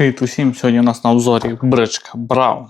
Привіт усім! Сьогодні у нас на обзорі бричка Brown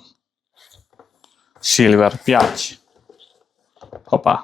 Silver 5. Опа.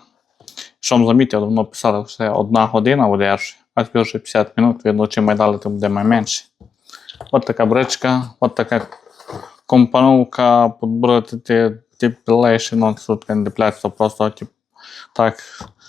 Що вам замітив, давно писали, це одна година видержує, а тепер вже 50 минут, видно, чим ми дали, тим буде менше. От така бричка, от така компоновка, подбрати теплейший, ну тут не депляться, просто тип, так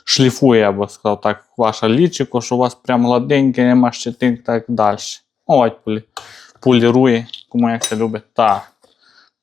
шліфує, я би сказав, так, ваша лічико, що у вас прям гладеньке, нема щетин і так далі. Ось полірує, кому як це любить. Так.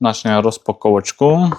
Нашу розпаковочку.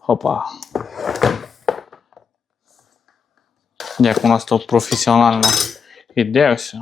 Хопа. Як у нас тут професіонально іде все.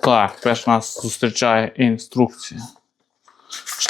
Так, перш нас зустрічає інструкція.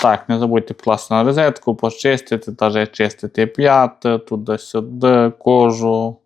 Так, не забудьте покласти на розетку, почистити, навіть чистити п'яти, туди-сюди, кожу.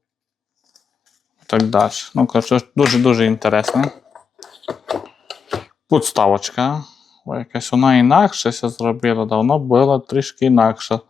І так далі. Ну, коротше, дуже-дуже інтересно. Подставочка. Якась вона інакше зробила. Давно була трішки інакше.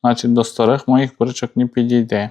Значить, до старих моїх бричок не підійде.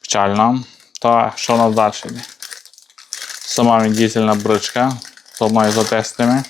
Печально. Так, що у нас далі? Сама дізельна бричка. З одною за тестами.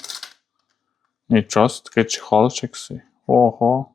Нічого, такий чехолчик. Ого.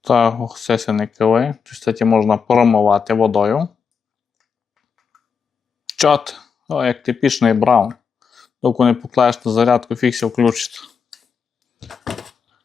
Так, все не киви. Кстати, можна промивати водою. Чот. О, як типічний браун. Доки не поклаєш на зарядку, фіксі включить.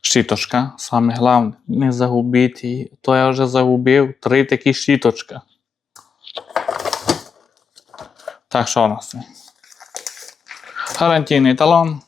Щіточка. Саме головне, не загубіть її. То я вже загубив три такі щіточка. Так, що у нас? Гарантійний талон.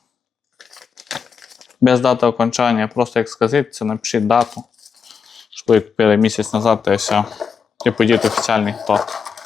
Без дати окончання. Просто як сказати, це напишіть дату. Щоб ви купили місяць назад, та і все. І подіти офіціальний тот.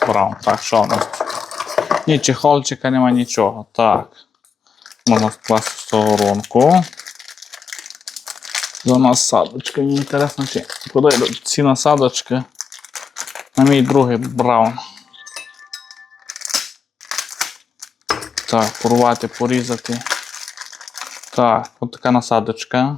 Браун. Так, що у нас? Ні чехольчика, нема нічого. Так. Можна скласти в сторонку. За насадочка. Мені інтересно, чи куди йдуть ці насадочки на мій другий браун. Так, порвати, порізати. Так, от така насадочка.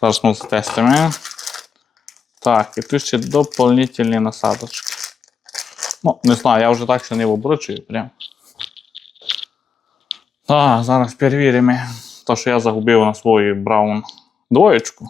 Зараз ми затестимо. Так, і тут ще доповнительні насадочки. Ну, не знаю, я вже так ще не обручую прям. Так, зараз перевіримо. То, що я загубив на свою браун двоєчку.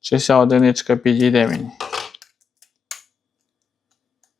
Чи ця одиничка підійде мені?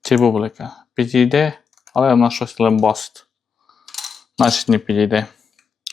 Чи бублика? Підійде, але вона щось лембост. Значить не підійде.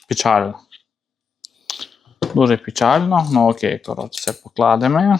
Печально. Дуже печально. Ну окей, коротше, все покладемо.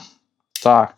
Так.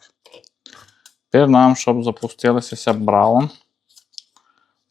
Тепер нам, щоб запустилася браун,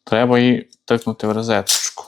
треба її тикнути в розеточку.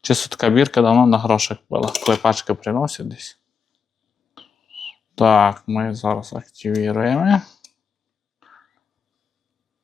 Чисто така бірка давно на грошах була, коли пачка приносить десь. Так, ми зараз активуємо.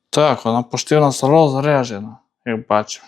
Так, вона почти у нас розряджена, як бачимо.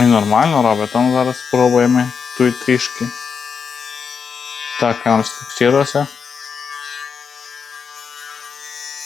І нормально робить, там зараз спробуємо тут трішки. Так, камера сфокусировался.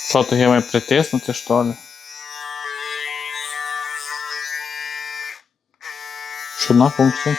Що-то я маю притиснути, що ли? Чудна функція.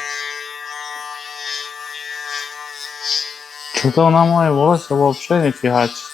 Чого вона моє волосся взагалі не фігачить?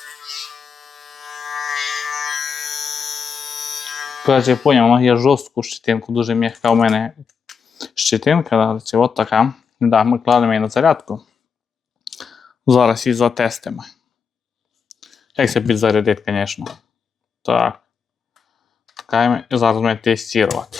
Коротше, я поняв, вона є жорстку щетинку, дуже м'яка у мене щетинка, це от така. Да, ми кладемо її на зарядку. Зараз її затестимо. Як це підзарядить, звісно. Так. Чекаємо і зараз ми тестувати.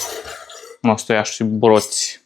Настоящі броці.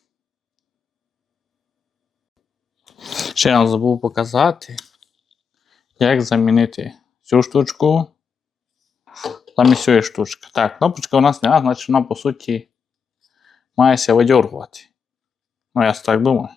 Ще я забув показати, як замінити цю штучку замість цієї штучки. Так, кнопочка у нас не, значить вона по суті має ся видергувати. Ну, я так думаю.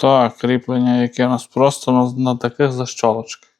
Так, кріплення, яке у нас просто на, на таких защолочках.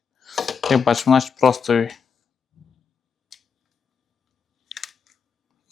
Як бачимо, значить просто. її-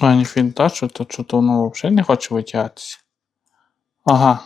А, не фінтачу, то що то воно взагалі не хоче витягатися. Ага.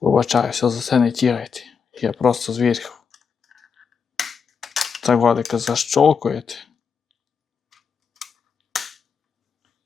Вибачаюся, за це не тірайте. Я просто звірив. Так вадика защолкуєте.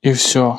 І все.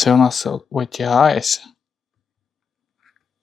Це у нас витягається.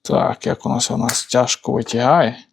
Так, як у нас у нас тяжко витягає.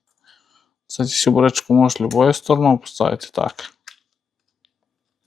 Кстати, цю бричку можеш любою стороною поставити так.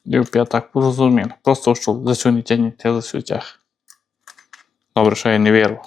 І я так порозумів. Просто що за цю не тягніть, я за цю тяг. Добре, що я не вірю.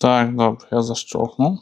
Так, добре, я защолкнув.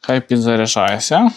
Хай підзаряджається.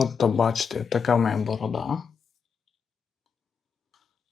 От то бачите, така в мене борода.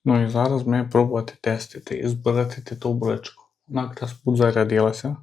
Ну і зараз ми пробувати тестити і збирати ту бричку. Вона якраз зарядилася.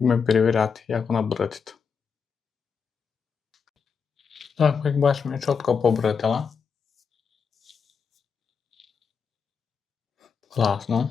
І ми перевіряти, як вона бритить. Так, як бачимо, я чітко побритила. Класно.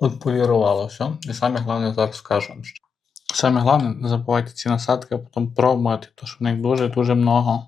От полірувало все. І саме головне зараз скажу вам. що Саме головне, не забувайте ці насадки, а потім промити, тому що в них дуже-дуже много.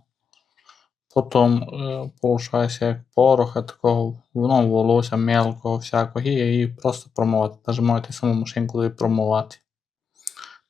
Потім е, получається як пороха, такого ну, волосся мелкого всякого, і її просто промивати. Навіть можете саму машинку і промивати.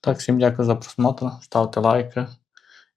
Так, всім дякую за просмотр, ставте лайки.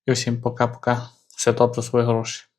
І всім пока-пока. Все за свої гроші.